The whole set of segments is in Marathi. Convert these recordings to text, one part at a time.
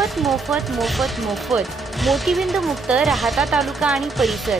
मोफत मोफत मोफत मोफत. मोतीबिंदू मुक्त राहता तालुका आणि परिसर.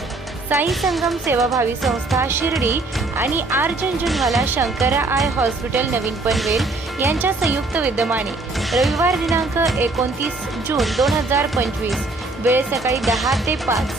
साई संगम सेवाभावी संस्था शिर्डी आणि R Jhunjhunwala Shankara eye hospital नवीन पनवेल यांच्या संयुक्त विद्यमाने. रविवार दिनांक एकोणतीस जून दोन हजार पंचवीस वेळ सकाळी दहा ते पाच.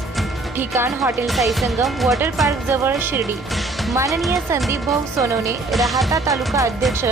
ठिकाण hotel Sai Sangam water park जवळ शिर्डी. माननीय संदीप भाऊ सोनवणे राहता तालुका अध्यक्ष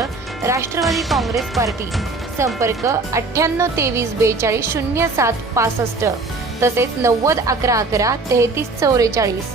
राष्ट्रवादी काँग्रेस पार्टी. संपर्क अठ्ठ्याण्णव तेवीस बेचाळीस शून्य सात पासष्ट तसेच नव्वद अकरा अकरा तेहतीस चौवेचाळीस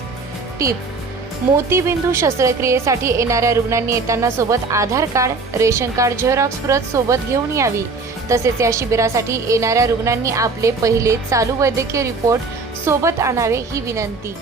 टीप मोतीबिंदू शस्त्रक्रियेसाठी येणाऱ्या रुग्णांनी येताना सोबत Aadhaar card ration card xerox प्रत सोबत घेऊन यावी. तसेच या शिबिरासाठी येणाऱ्या रुग्णांनी आपले पहिले चालू वैद्यकीय रिपोर्ट सोबत आणावे ही विनंती.